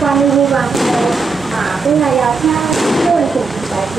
关于路网的。啊，本来要请各位同事大姐，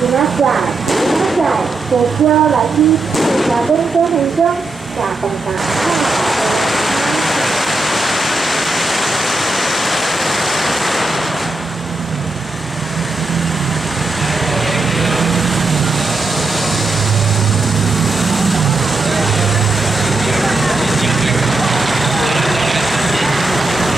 今仔载，今仔载，坐车来去下东高平中下东大。靠，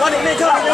往里面跳，来，往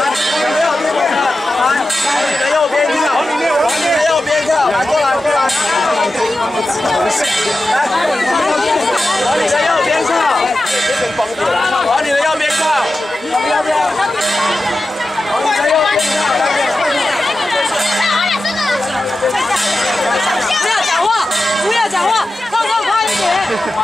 里面靠，来，往你的右边跳，往里面，往你的右边跳，来，过来，过来，来，往你的右边靠，往你的右边靠，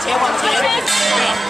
前，往前，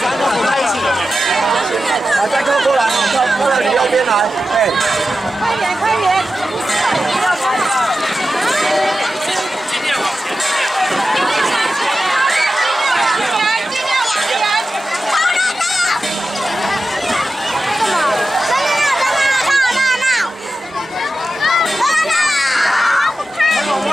三个组在一起，来，再靠过来，靠过来你右边来，哎，快点，快点。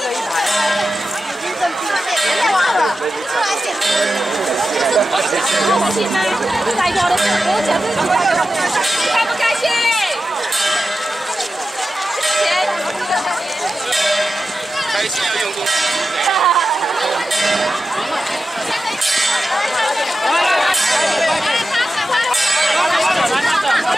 个一排，三个一排。开不开心？开心要用功。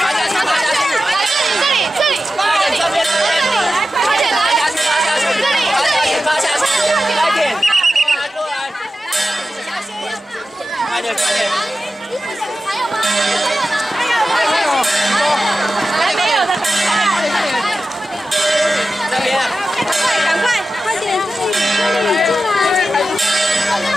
快